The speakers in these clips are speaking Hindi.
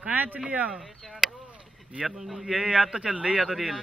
कहाँ चलिए या ये या तो चल रही या तो रेल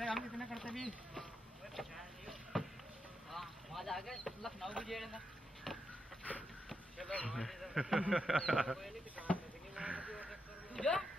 हम कितने करते भी लखनऊ भी जेल में जो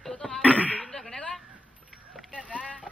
जो तो वहाँ गोविंद रखने का क्या रहा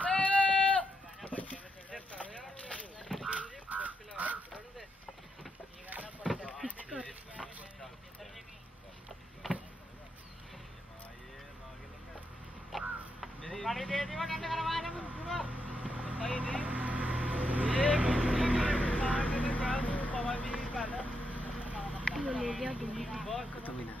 रहे हैं बिना